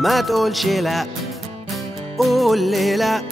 ما تقولش لا. قول لي لا.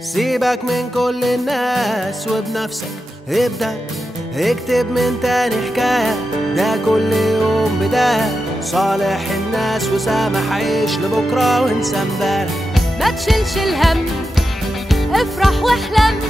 سيبك من كل الناس وبنفسك. ابدأ اكتب من تاني حكاية. ده كل يوم بداية. صالح الناس وسامح عيش لبكرة وانسى امبارح. ما تشيلش الهم افرح واحلم.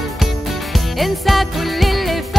انسى كل اللي فات.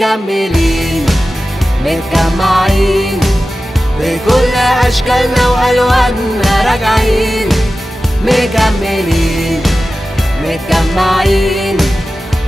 مكملين متجمعين بكل أشكالنا وألواننا راجعين مكملين متجمعين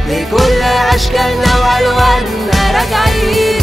بكل أشكالنا وألواننا راجعين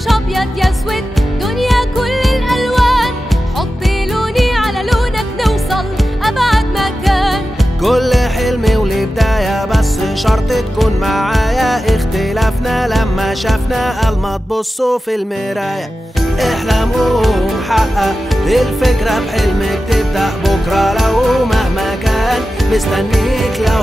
مش أبيض يا أسود دنيا كل الألوان. حط لوني على لونك نوصل. أبعد مكان. كل حلم وليه بداية بس شرط تكون معايا. اختلافنا لما شافنا قال تبصوا في المراية. احلم قوم حقق الفكرة بحلمك تبدأ بكرة لو مهما كان. مستنيك لو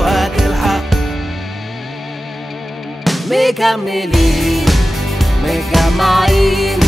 هتلحق. مكملين متجمعين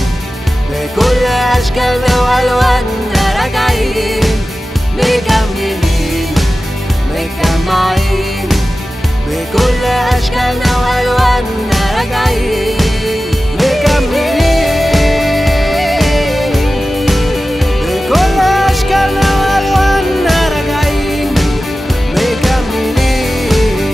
بكل أشكالنا وألواننا راجعين مكملين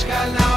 escalar.